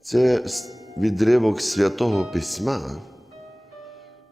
Це відривок святого письма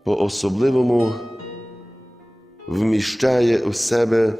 по-особливому вміщає у себе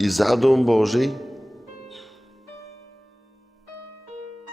і задум Божий,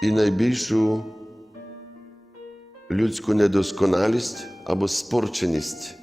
і найбільшу людську недосконалість або спорченість.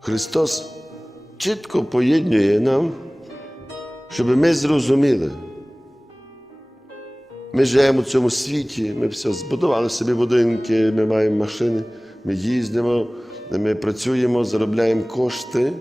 Христос чітко поєднує нам, щоб ми зрозуміли. Ми живемо в цьому світі, ми все збудували собі будинки, ми маємо машини, ми їздимо, ми працюємо, заробляємо кошти.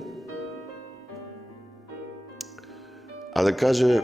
Але каже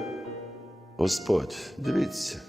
Господь, дивіться,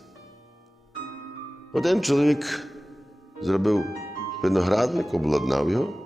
один чоловік зробив виноградник, обладнав його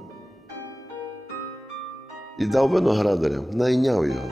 і дав виноградарям, найняв його.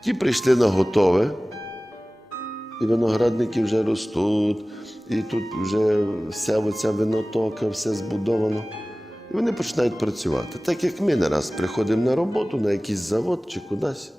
Ті прийшли на готове, і виноградники вже ростуть, і тут вже вся оця винотока, все збудовано. І вони починають працювати. Так як ми не раз приходимо на роботу, на якийсь завод чи кудись.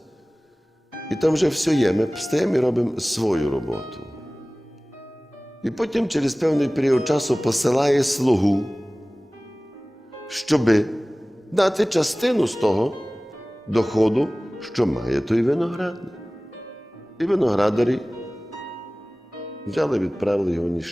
І там вже все є. Ми встаємо і робимо свою роботу. І потім через певний період часу посилає слугу, щоби дати частину з того доходу, що має той виноградник. І виноградарі взяли, відправили його ні.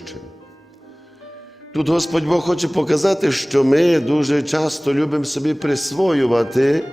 Тут Господь Бог хоче показати, що ми дуже часто любимо собі присвоювати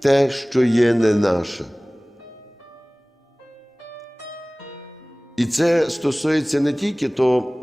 те, що є не наше. І це стосується не тільки того,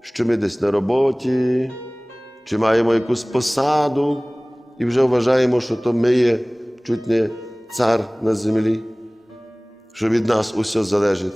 що ми десь на роботі, чи маємо якусь посаду, і вже вважаємо, що то ми є чуть не цар на землі, що від нас усе залежить.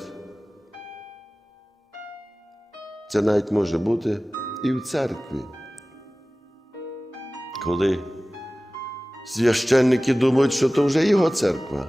Це навіть може бути і в церкві, коли священники думають, що то вже його церква.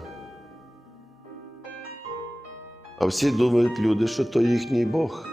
А всі думають люди, що то їхній Бог.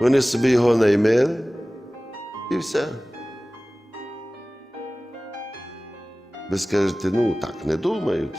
Вони собі його наймили і все. Ви скажете, ну так не думають.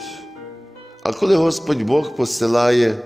А коли Господь Бог посилає,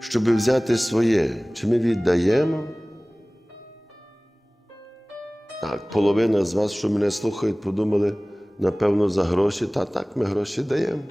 щоб взяти своє, чи ми віддаємо? Так, половина з вас, що мене слухають, подумали, напевно, за гроші, та так ми гроші даємо.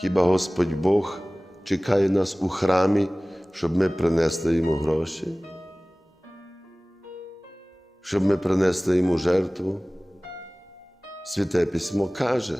Хіба Господь Бог чекає нас у храмі, щоб ми принесли йому гроші? Щоб ми принесли йому жертву? Святе письмо каже,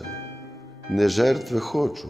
не жертви хочу,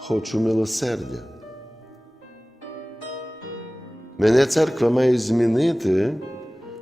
хочу милосердя. Мене церква має змінити,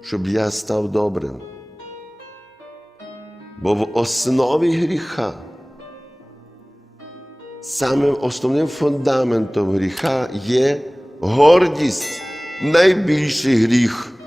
щоб я став добрим. Бо в основі гріха, самим основним фундаментом гріха є гордість, найбільший гріх.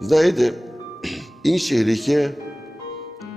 Знаєте, інші гріхи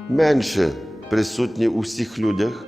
менше присутні у всіх людях.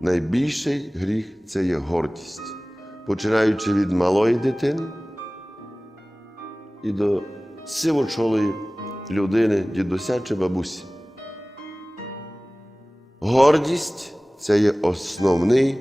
Найбільший гріх це є гордість, починаючи від малої дитини і до сивочолої людини, дідуся чи бабусі. Гордість це є основний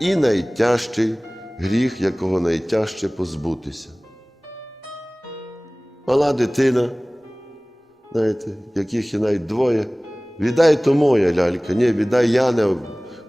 і найтяжчий гріх, якого найтяжче позбутися. Мала дитина, знаєте, яких є навіть двоє, віддай то моя лялька, ні, віддай я не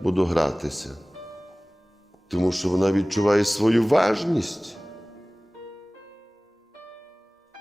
буду гратися. Тому що вона відчуває свою важність.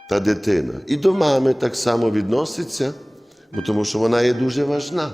Та дитина. І до мами так само відноситься, бо тому що вона є дуже важна.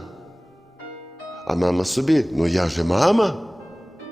А мама собі, ну я же мама,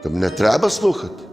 то мене треба слухати.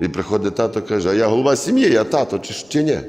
І приходить тато каже, а я голова сім'ї, я тато чи, чи ні?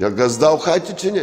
Я газда в хаті чи ні?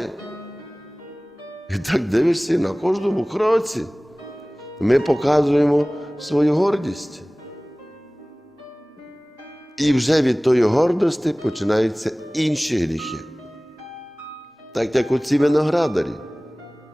І так дивишся на кожному кроці. Ми показуємо свою гордість. І вже від тої гордості починаються інші гріхи. Так як оці виноградарі.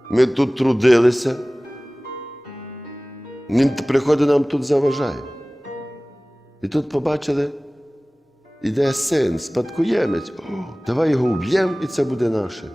Ми тут трудилися, він приходить нам тут заважає. І тут побачили, іде син, спадкоємець. О, давай його вб'ємо, і це буде наше.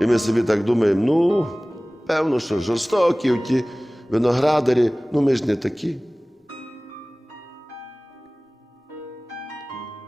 І ми собі так думаємо, ну, певно, що жорстокі ті виноградарі, ну ми ж не такі.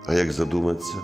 А як задуматися?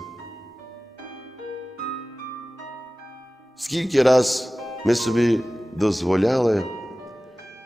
Скільки раз ми собі дозволяли,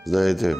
знаєте,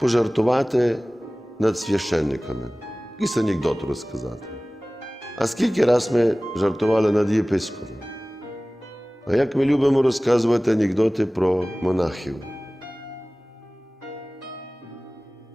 пожартувати над священниками, якийсь анекдот розказати. А скільки раз ми жартували над єпископом? А як ми любимо розказувати анекдоти про монахів?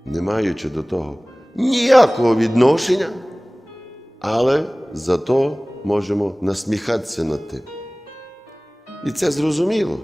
Не маючи до того ніякого відношення, але зато можемо насміхатися над тим. І це зрозуміло,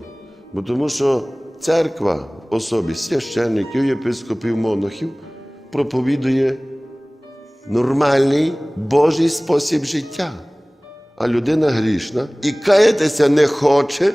бо тому що церква в особі священників, єпископів, монахів проповідує нормальний Божий спосіб життя. А людина грішна і каятися не хоче.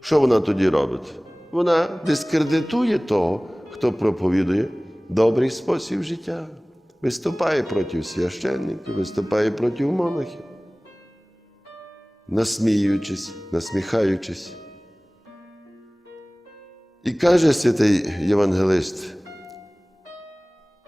Що вона тоді робить? Вона дискредитує того, хто проповідує добрий спосіб життя, виступає проти священників, виступає проти монахів насміюючись, насміхаючись. І каже святий Євангелист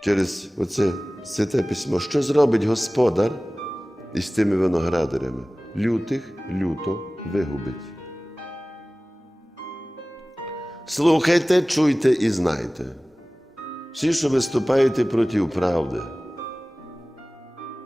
через оце святе письмо, що зробить господар із тими виноградарями? Лютих люто вигубить. Слухайте, чуйте і знайте. Всі, що виступаєте проти правди,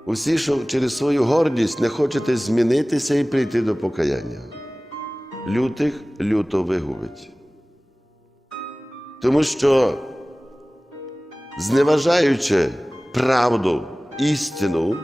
Усі, що через свою гордість не хочете змінитися і прийти до покаяння. Лютих люто вигубить. Тому що, зневажаючи правду, істину,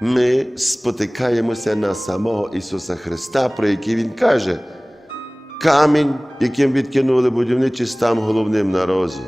ми спотикаємося на самого Ісуса Христа, про який Він каже, камінь, яким відкинули будівничі, став головним на розі.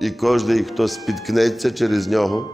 І кожен, хто спіткнеться через нього,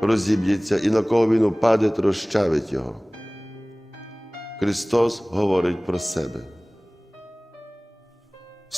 розіб'ється і на кого він упаде, розчавить його. Христос говорить про себе.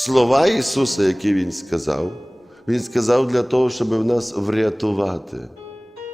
Слова Ісуса, які Він сказав, Він сказав для того, щоб нас врятувати.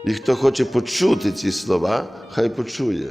І хто хоче почути ці слова, хай почує.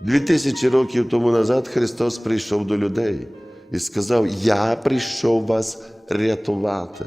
Дві тисячі років тому назад Христос прийшов до людей і сказав: Я прийшов вас рятувати.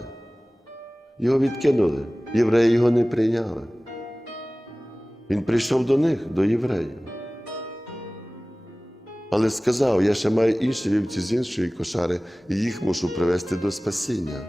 Його відкинули, євреї його не прийняли. Він прийшов до них, до євреїв. Але сказав, я ще маю інші вівці з іншої кошари, і їх мушу привести до спасіння.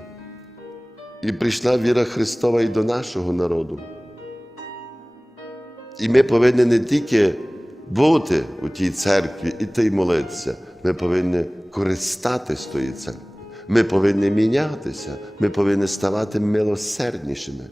І прийшла віра Христова і до нашого народу. І ми повинні не тільки бути у тій церкві і ти молитися, ми повинні користатись тої церкви. Ми повинні мінятися, ми повинні ставати милосерднішими.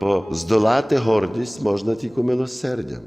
Бо здолати гордість можна тільки милосердям,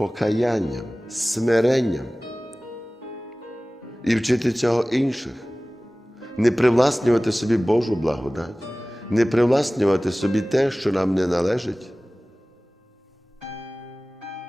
покаянням, смиренням і вчити цього інших, не привласнювати собі Божу благодать, не привласнювати собі те, що нам не належить.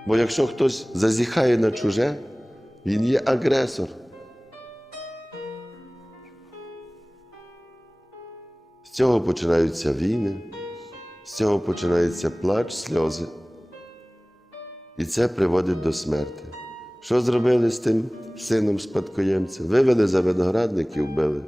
Бо якщо хтось зазіхає на чуже, він є агресор. З цього починаються війни, з цього починається плач, сльози. І це приводить до смерті. Що зробили з тим сином спадкоємця? Вивели за виноградник і вбили.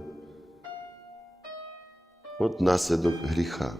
От наслідок гріха.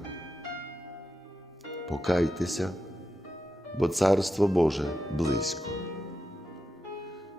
Покайтеся, бо Царство Боже близько.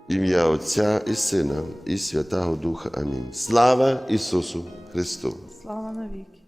Ім'я Отця і Сина, і Святого Духа. Амінь. Слава Ісусу Христу! Слава навіки.